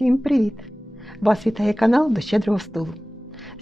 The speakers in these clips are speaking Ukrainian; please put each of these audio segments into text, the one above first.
Усім привіт! Вас вітає канал до щедрого столу.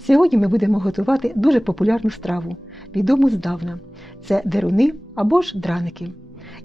Сьогодні ми будемо готувати дуже популярну страву, відому здавна. Це деруни або ж драники.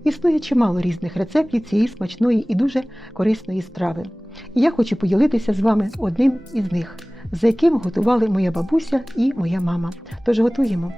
Існує чимало різних рецептів цієї смачної і дуже корисної страви. І я хочу поділитися з вами одним із них, за яким готували моя бабуся і моя мама. Тож готуємо.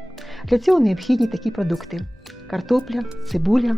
Для цього необхідні такі продукти: картопля, цибуля,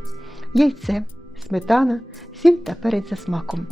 яйце, сметана, сіль та перець за смаком.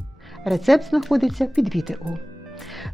Рецепт знаходиться під відео.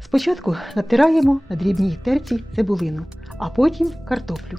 Спочатку натираємо на дрібній терці цибулину, а потім картоплю.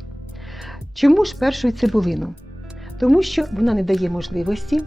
Чому ж першою цибулину? Тому що вона не дає можливості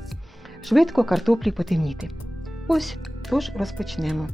швидко картоплі потемніти. Ось тож розпочнемо.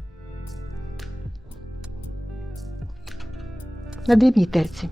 На дрібній терці.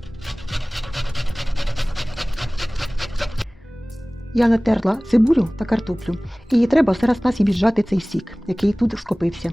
Я натерла цибулю та картоплю, і треба зараз нас віджати цей сік, який тут скопився.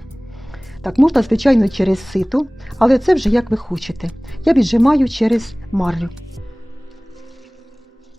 Так, можна, звичайно, через сито, але це вже як ви хочете. Я віджимаю через марлю.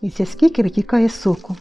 І це скільки витікає соку.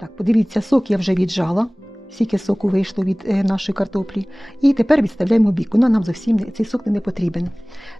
Так, подивіться, сок я вже віджала, скільки соку вийшло від е, нашої картоплі. І тепер відставляємо бік. Вона нам зовсім цей сок не потрібен.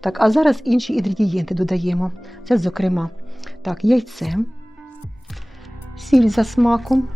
Так, а зараз інші інгредієнти додаємо. Це, зокрема, так, яйце, сіль за смаком.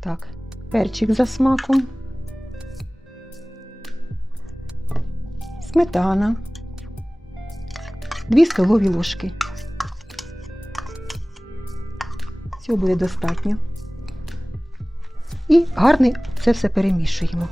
Так, перчик за смаком. Сметана. 2 столові ложки. Цього буде достатньо. І гарно це все перемішуємо.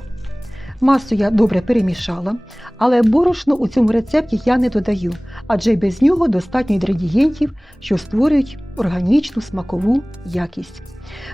Масу я добре перемішала, але борошно у цьому рецепті я не додаю, адже й без нього достатньо інгредієнтів, що створюють органічну смакову якість.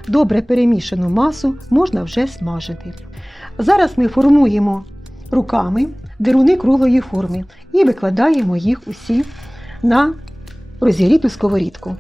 Добре перемішану масу можна вже смажити. Зараз ми формуємо руками деруни круглої форми і викладаємо їх усі на розігріту сковорідку.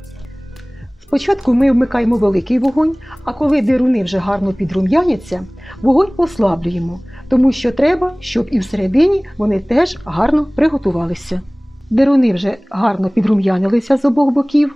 Спочатку ми вмикаємо великий вогонь, а коли деруни вже гарно підрум'яняться, вогонь послаблюємо, тому що треба, щоб і всередині вони теж гарно приготувалися. Деруни вже гарно підрум'янилися з обох боків.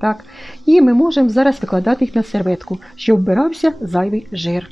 Так, і ми можемо зараз викладати їх на серветку, щоб вбирався зайвий жир.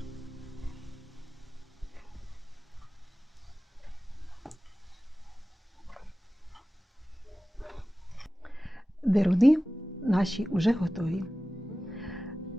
Деруни наші вже готові.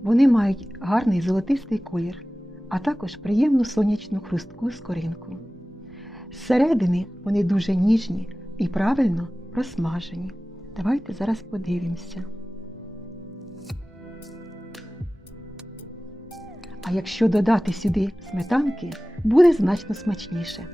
Вони мають гарний золотистий колір, а також приємну сонячну хрустку скоринку. Зсередини вони дуже ніжні і правильно просмажені. Давайте зараз подивимося. А якщо додати сюди сметанки, буде значно смачніше.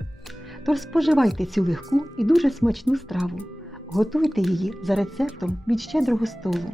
Тож споживайте цю легку і дуже смачну страву. Готуйте її за рецептом від щедрого столу.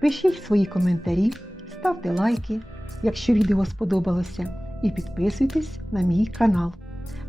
Пишіть свої коментарі, ставте лайки, якщо відео сподобалося, і підписуйтесь на мій канал.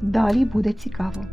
Далі буде цікаво.